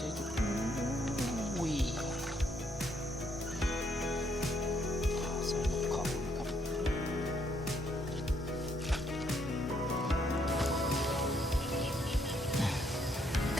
ใช้สวยใช้สวยอุ้ยใส่นกเขานะครับ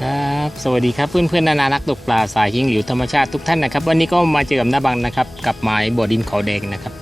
ครับ สวัสดีครับเพื่อนเพื่อนๆนานานักตกปลาสายยิงหลิวธรรมชาติทุกท่านนะครับ วันนี้ก็มาเจอกับหน้าบังนะครับ กับหมายบ่อดินเขาแดงนะครับ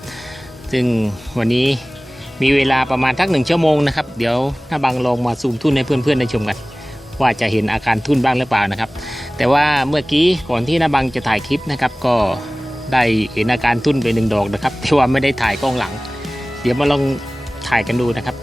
ซึ่งวันนี้มีเวลาประมาณทักหนึ่งชั่วโมงนะครับ เดี๋ยวหน้าบังลองมาซูมทุ่นให้เพื่อนๆได้ชมกัน ว่าจะเห็นอาการทุ่นบ้างหรือเปล่านะครับ แต่ว่าเมื่อกี้ก่อนที่น้าบังจะถ่ายคลิปนะครับ ก็ได้เห็นอาการทุ่นไปหนึ่งดอกนะครับแต่ว่าไม่ได้ถ่ายกล้องหลัง เดี๋ยวมาลองถ่ายกันดูนะครับ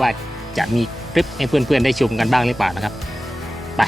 ว่าจะมีคลิปให้เพื่อนๆได้ชมกันบ้างหรือเปล่านะครับไป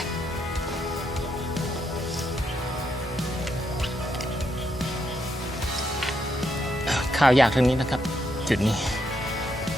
ข้าวยากทางนี้นะครับ จุดนี้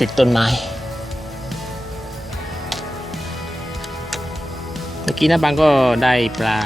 ติดต้นไม้ เมื่อกี้นะบางก็ได้ปลา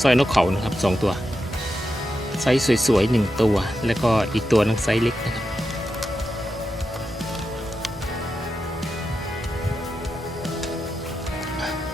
สร้อยนกเขานะครับสองตัว ไซส์สวยๆหนึ่งตัว แล้วก็อีกตัวนึงไซส์เล็กนะครับ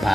ไป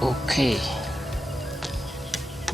โอเค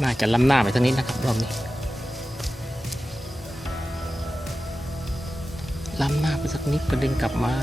น่าจะล้ำหน้าไปทางนี้นะครับรอบนี้ล้ำหน้าไปสักนิดก็ดึงกลับมา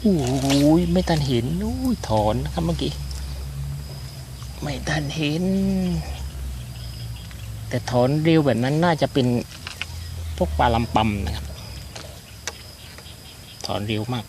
โอ้ยไม่ทันเห็นนู้ยถอนนะครับเมื่อกี้ ไม่ทันเห็น แต่ถอนเร็วแบบนั้นน่าจะเป็นพวกปลาลำปำนะครับ ถอนเร็วมาก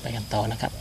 ไปกันต่อนะครับ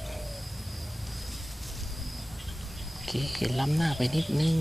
โอเคเห็นล้ำหน้าไปนิดนึง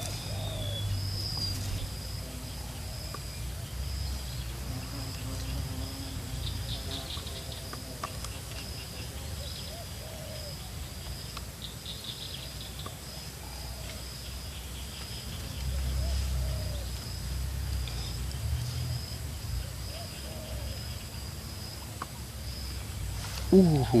อู้หู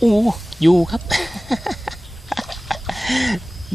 อู้อยู่ครับ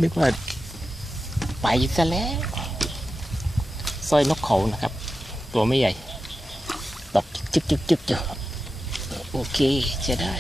นึกว่าไปซะแล้วสร้อยนกเขานะครับ ตัวไม่ใหญ่ตบจึกจึกจึกจึกโอเคใช้ได้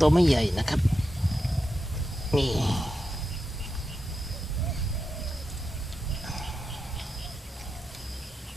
ตัวไม่ใหญ่นะครับ นี่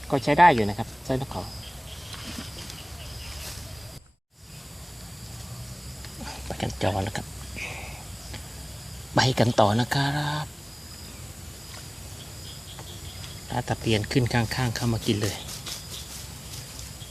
ก็ใช้ได้อยู่นะครับสร้อยนกเขาไปกันจอแล้วครับไปกันต่อนะครับถ้าตะเพียนขึ้นข้างๆเข้ามากินเลย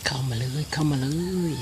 เข้ามาเลยเข้ามาเลย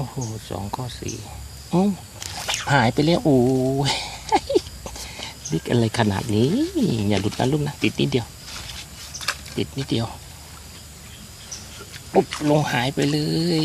อ้โหสองข้อสี่อ้าหายไปแล้วโอ้ยลิกอะไรขนาดนี้ อย่าหลุดนะลูกนะ ติดนิดเดียว ติดนิดเดียวปุ๊บลงหายไปเลย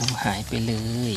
ลงหายไปเลย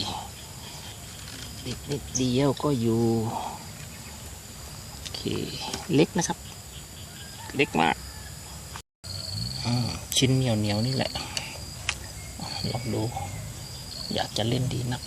ติดนิดเดียวก็อยู่ โอเค เล็กนะครับ เล็กมากอืมชิ้นเหนียวเหนียวๆนี่แหละ ลองดู อยากจะเล่นดีนัก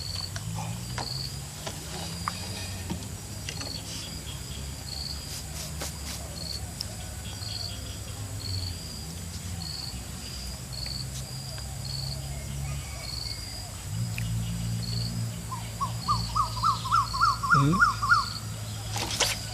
อืม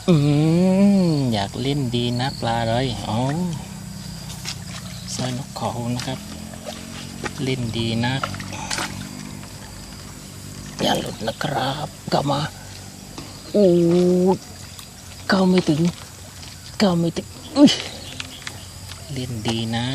อืมอยากเล่นดีนะปลาเลยอ๋อสร้อยนกเขานะครับ เล่นดีนะอย่าหลุดนะครับกลับมาอู้ก้าไม่ถึงก้าไม่ถึงอุ้ยเล่นดีนะ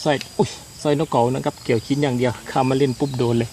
ใส่อุ้ยซอยนกเขานะครับ เกี่ยวชิ้นอย่างเดียวข้ามาเล่นปุ๊บโดนเลย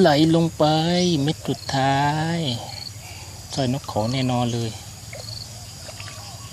ไหลลงไปเม็ดสุดท้ายซอยนกเขาแน่นอนเลย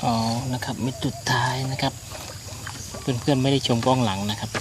อ๋อนะครับเม็ดสุดท้ายนะครับ เพื่อนๆไม่ได้ชมกล้องหลังนะครับ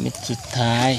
เม็ดสุดท้าย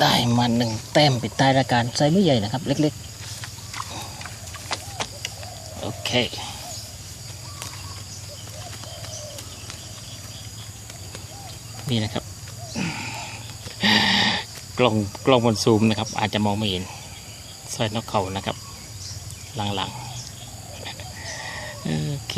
ได้มาหนึ่งแต้มปิดท้ายรายการไซส์ไม่ใหญ่นะครับ เล็กๆ โอเคนี่นะครับ กล้องกล้องบนซูมนะครับ อาจจะมองไม่เห็นสร้อยนกเขานะครับ หลังๆ โอเค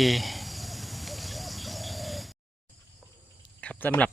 ครับสำหรับ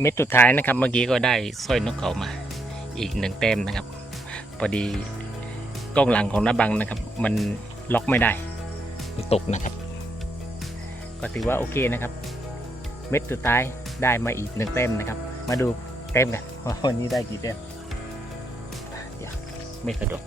เม็ดสุดท้ายนะครับ เมื่อกี้ก็ได้สร้อยนกเขามา อีกหนึ่งแต้มนะครับ พอดีกล้องหลังของน้าบังนะครับ มันล็อกไม่ได้มันตกนะครับ ก็ถือว่าโอเคนะครับ เม็ดสุดท้ายได้มาอีกหนึ่งแต้มนะครับ มาดู แต้มกันวันนี้ได้กี่แต้มเดี๋ยวไม่สะดวก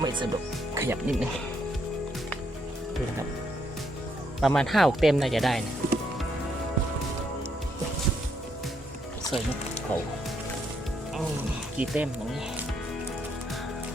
ไม่สะดวกขยับนิดนึงดูนะครับ ประมาณห้าหกแต้มน่าจะได้นะสวยนะเขาอืมกี่แต้มตรงนี้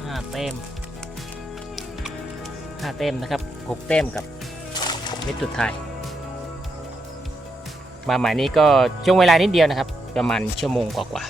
ห้าแต้มห้าแต้มนะครับหกแต้มกับเม็ดสุดท้ายมาหมายนี้ก็ช่วงเวลานิดเดียวนะครับ ประมาณชั่วโมงกว่า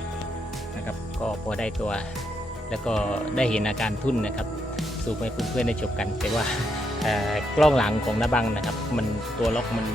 ๆนะครับ ก็พอได้ตัว แล้วก็ได้เห็นอาการทุ่นนะครับสู่ให้เพื่อนๆได้ชมกัน แต่ว่ากล้องหลังของนาบังนะครับ มันตัวล็อกมัน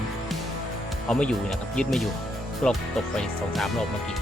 เอาไม่อยู่นะครับ ยึดไม่อยู่กลอกตกไปสองสามรอบเมื่อกี้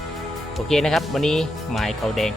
โอเคนะครับ วันนี้หมายเขาแดง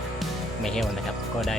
ไม่เฮลนะครับ ก็ได้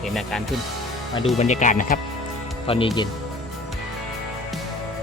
เห็นอาการทุ่นมาดูบรรยากาศนะครับ ตอนนี้เย็น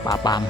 ป่าปาม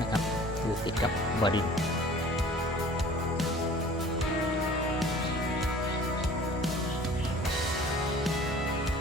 นะครับอยู่ติดกับบอดิน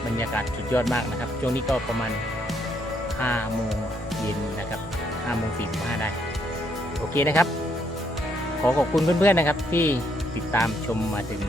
บรรยากาศสุดยอดมากนะครับ ช่วงนี้ก็ประมาณ5โมงเย็นนะครับ5โมง45ได้ โอเคนะครับ ขอขอบคุณเพื่อนๆนะครับ ที่ติดตามชมมาถึง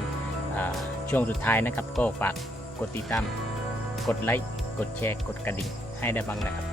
ช่วงสุดท้ายนะครับ ก็ฝากกดติดตาม กดไลค์ กดแชร์ กดกระดิ่งให้ได้บ้างนะครับ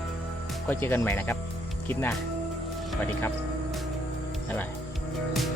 ก็เจอกันใหม่นะครับ คลิปหน้า สวัสดีครับบ๊ายบาย